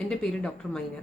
എന്റെ പേര് ഡോക്ടർ മൈന.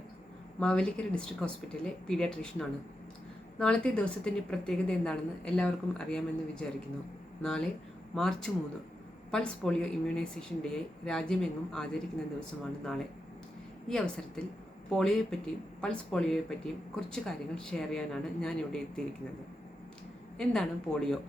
മാവേലിക്കര ഡിസ്ട്രിക്ട് ഹോസ്പിറ്റലിലെ പീഡിയാട്രീഷ്യനാണ്. നാളത്തെ ദിവസത്തിന്റെ പ്രത്യേകത എന്താണെന്ന് എല്ലാവർക്കും അറിയാമെന്ന് വിചാരിക്കുന്നു. നാളെ മാർച്ച് മൂന്ന് പൾസ് പോളിയോ ഇമ്മ്യൂണൈസേഷൻ ഡേയായി രാജ്യമെങ്ങും ആചരിക്കുന്ന ദിവസമാണ് നാളെ. ഈ അവസരത്തിൽ പോളിയോയെപ്പറ്റിയും പൾസ് പോളിയോയെപ്പറ്റിയും കുറച്ച് കാര്യങ്ങൾ ഷെയർ ചെയ്യാനാണ് ഞാൻ ഇവിടെ എത്തിയിരിക്കുന്നത്. എന്താണ് പോളിയോ?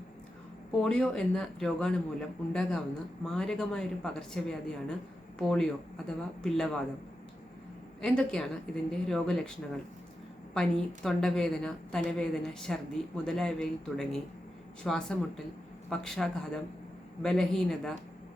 പോളിയോ എന്ന രോഗാണു മൂലം ഉണ്ടാകാവുന്ന മാരകമായൊരു പകർച്ചവ്യാധിയാണ് പോളിയോ അഥവാ പിള്ളവാതം എന്തൊക്കെയാണ് ഇതിന്റെ രോഗലക്ഷണങ്ങൾ? പനി തൊണ്ടവേദന തലവേദന ഛർദി മുതലായവയിൽ തുടങ്ങി. ശ്വാസമുട്ടൽ പക്ഷാഘാതം ബലഹീനത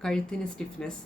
കഴുത്തിന് സ്റ്റിഫ്നെസ്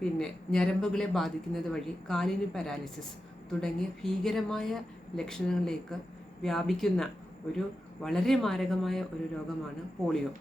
പിന്നെ ഞരമ്പുകളെ ബാധിക്കുന്നത് വഴി കാലിന് പാരാലിസിസ് തുടങ്ങിയ ഭീകരമായ ലക്ഷണങ്ങളിലേക്ക് വ്യാപിക്കുന്ന ഒരു വളരെ മാരകമായ ഒരു രോഗമാണ് പോളിയോ.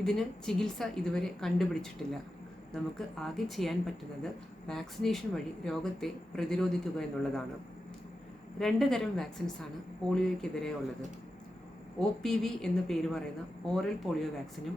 ഇതിന് ചികിത്സ ഇതുവരെ കണ്ടുപിടിച്ചിട്ടില്ല. നമുക്ക് ആകെ ചെയ്യാൻ പറ്റുന്നത് വാക്സിനേഷൻ വഴി രോഗത്തെ പ്രതിരോധിക്കുക എന്നുള്ളതാണ്. രണ്ട് തരം വാക്സിൻസ് ആണ് പോളിയോയ്ക്കെതിരെ ഉള്ളത്. ഒ പി വി എന്ന പേര് പറയുന്ന ഓറൽ പോളിയോ വാക്സിനും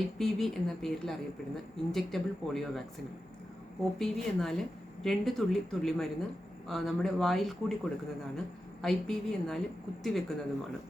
ഐ പി വി എന്ന പേരിൽ അറിയപ്പെടുന്ന ഇഞ്ചക്റ്റബിൾ പോളിയോ വാക്സിനും. ഒ പി വി എന്നാൽ രണ്ട് തുള്ളി തുള്ളി മരുന്ന് നമ്മുടെ വായിൽ കൂടി കൊടുക്കുന്നതാണ് ഐ പി വി എന്നാൽ കുത്തിവെക്കുന്നതുമാണ്.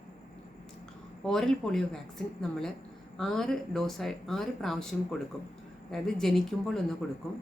ഓറൽ പോളിയോ വാക്സിൻ നമ്മൾ ആറ് ഡോസായി ആറ് പ്രാവശ്യം കൊടുക്കും. അതായത് ജനിക്കുമ്പോൾ ഒന്ന് കൊടുക്കും.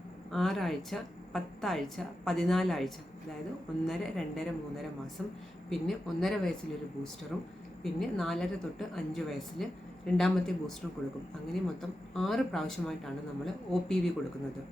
ആറാഴ്ച പത്താഴ്ച പതിനാലാഴ്ച. അതായത് ഒന്നര രണ്ടര മൂന്നര മാസം. പിന്നെ ഒന്നര വയസ്സിലൊരു ബൂസ്റ്ററും പിന്നെ നാലര തൊട്ട് അഞ്ച് വയസ്സിൽ രണ്ടാമത്തെ ബൂസ്റ്ററും കൊടുക്കും. അങ്ങനെ മൊത്തം ആറ് പ്രാവശ്യമായിട്ടാണ് നമ്മൾ ഒ പി വി കൊടുക്കുന്നത്.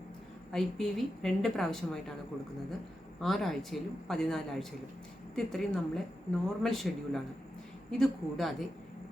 ഐ പി വി രണ്ട് പ്രാവശ്യമായിട്ടാണ് കൊടുക്കുന്നത്. ആറാഴ്ചയിലും പതിനാലാഴ്ചയിലും. ഇത് ഇത്രയും നമ്മളെ നോർമൽ ഷെഡ്യൂളാണ്. ഇത് കൂടാതെ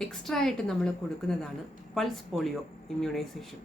എക്സ്ട്രാ ആയിട്ട് നമ്മൾ കൊടുക്കുന്നതാണ് പൾസ് പോളിയോ ഇമ്മ്യൂണൈസേഷൻ.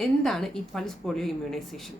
എന്താണ് ഈ പൾസ് പോളിയോ ഇമ്മ്യൂണൈസേഷൻ?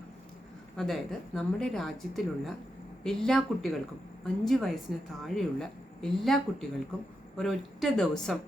അതായത് നമ്മുടെ രാജ്യത്തിലുള്ള എല്ലാ കുട്ടികൾക്കും അഞ്ച് വയസ്സിന് താഴെയുള്ള എല്ലാ കുട്ടികൾക്കും ഒരൊറ്റ ദിവസം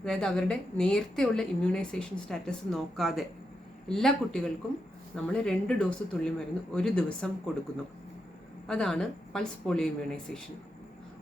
അതായത് അവരുടെ നേരത്തെയുള്ള ഇമ്മ്യൂണൈസേഷൻ സ്റ്റാറ്റസ് നോക്കാതെ എല്ലാ കുട്ടികൾക്കും നമ്മൾ രണ്ട് ഡോസ് തുള്ളിമരുന്ന് ഒരു ദിവസം കൊടുക്കുന്നു. അതാണ് പൾസ് പോളിയോ ഇമ്മ്യൂണൈസേഷൻ.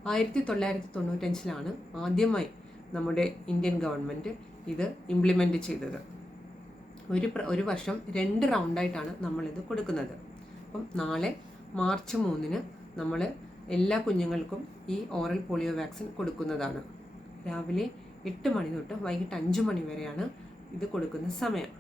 ആയിരത്തി തൊള്ളായിരത്തി തൊണ്ണൂറ്റഞ്ചിലാണ് ആദ്യമായി നമ്മുടെ ഇന്ത്യൻ ഗവൺമെന്റ് ഇത് ഇംപ്ലിമെന്റ് ചെയ്തത്. ഒരു ഒരു വർഷം രണ്ട് റൗണ്ടായിട്ടാണ് നമ്മളിത് കൊടുക്കുന്നത്. അപ്പം നാളെ മാർച്ച് മൂന്നിന് നമ്മൾ എല്ലാ കുഞ്ഞുങ്ങൾക്കും ഈ ഓറൽ പോളിയോ വാക്സിൻ കൊടുക്കുന്നതാണ്. രാവിലെ എട്ട് മണി തൊട്ട് വൈകിട്ട് അഞ്ച് മണി വരെയാണ് ഇത് കൊടുക്കുന്ന സമയം.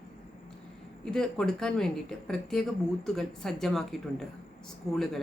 ഇത് കൊടുക്കാൻ വേണ്ടിയിട്ട് പ്രത്യേക ബൂത്തുകൾ സജ്ജമാക്കിയിട്ടുണ്ട്. സ്കൂളുകൾ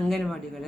അംഗനവാടികൾ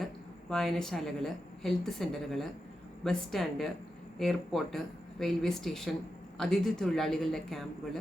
വായനശാലകൾ ഹെൽത്ത് സെന്ററുകൾ bus stand airport railway station അതിഥി തൊഴിലാളികളുടെ ക്യാമ്പുകൾ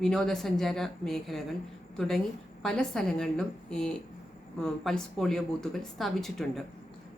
വിനോദസഞ്ചാര മേഖലകൾ തുടങ്ങി പല സ്ഥലങ്ങളിലും ഈ പൾസ് പോളിയോ ബൂത്തുകൾ സ്ഥാപിച്ചിട്ടുണ്ട്.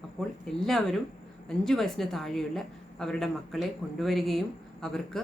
അപ്പോൾ എല്ലാവരും അഞ്ച് വയസ്സിന് താഴെയുള്ള അവരുടെ മക്കളെ കൊണ്ടുവരികയും അവർക്ക്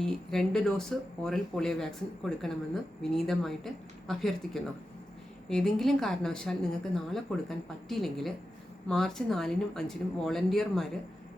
ഈ രണ്ട് ഡോസ് ഓറൽ പോളിയോ വാക്സിൻ കൊടുക്കണമെന്ന് വിനീതമായിട്ട് അഭ്യർത്ഥിക്കുന്നു. ഏതെങ്കിലും കാരണവശാൽ നിങ്ങൾക്ക് നാളെ കൊടുക്കാൻ പറ്റിയില്ലെങ്കിൽ മാർച്ച് നാലിനും അഞ്ചിനും വോളണ്ടിയർമാർ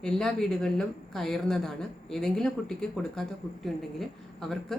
എല്ലാ വീടുകളിലും കയറുന്നതാണ്. ഏതെങ്കിലും കുട്ടിക്ക് കൊടുക്കാത്ത കുട്ടി ഉണ്ടെങ്കിൽ അവർക്ക്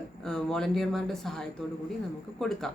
വോളണ്ടിയർമാരുടെ സഹായത്തോടു കൂടി നമുക്ക് കൊടുക്കാം.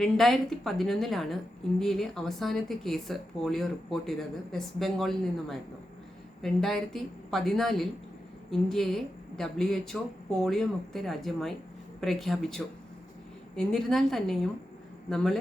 രണ്ടായിരത്തി പതിനൊന്നിലാണ് ഇന്ത്യയിലെ അവസാനത്തെ കേസ് പോളിയോ റിപ്പോർട്ട് ചെയ്തത് വെസ്റ്റ് ബംഗാളിൽ നിന്നുമായിരുന്നു. രണ്ടായിരത്തി പതിനാലിൽ ഇന്ത്യയെ ഡബ്ല്യു എച്ച് പോളിയോ മുക്ത രാജ്യമായി പ്രഖ്യാപിച്ചു. എന്നിരുന്നാൽ തന്നെയും നമ്മൾ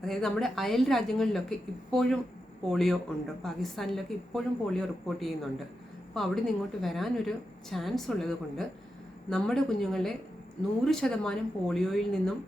അതായത് നമ്മുടെ അയൽ രാജ്യങ്ങളിലൊക്കെ ഇപ്പോഴും പോളിയോ ഉണ്ട്. പാകിസ്ഥാനിലൊക്കെ ഇപ്പോഴും പോളിയോ റിപ്പോർട്ട് ചെയ്യുന്നുണ്ട്. അപ്പോൾ അവിടെ നിന്ന് ഇങ്ങോട്ട് വരാനൊരു ചാൻസ് ഉള്ളത് കൊണ്ട് നമ്മുടെ കുഞ്ഞുങ്ങളെ നൂറ് ശതമാനം പോളിയോയിൽ നിന്നും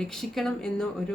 രക്ഷിക്കണം എന്ന ഒരു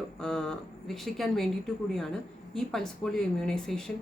രക്ഷിക്കാൻ വേണ്ടിയിട്ട് കൂടിയാണ് ഈ പൾസ് പോളിയോ ഇമ്മ്യൂണൈസേഷൻ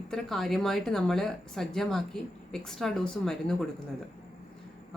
ഇത്ര കാര്യമായിട്ട് നമ്മൾ സജ്ജമാക്കി എക്സ്ട്രാ ഡോസ് മരുന്ന് കൊടുക്കുന്നത്.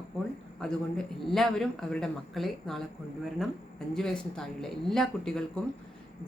അപ്പോൾ അതുകൊണ്ട് എല്ലാവരും അവരുടെ മക്കളെ നാളെ കൊണ്ടുവരണം. അഞ്ച് വയസ്സിന് താഴെയുള്ള എല്ലാ കുട്ടികൾക്കും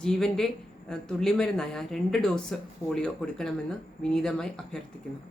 ജീവന്റെ തുള്ളിമരുന്നായ രണ്ട് ഡോസ് പോളിയോ കൊടുക്കണമെന്ന് വിനീതമായി അഭ്യർത്ഥിക്കുന്നു.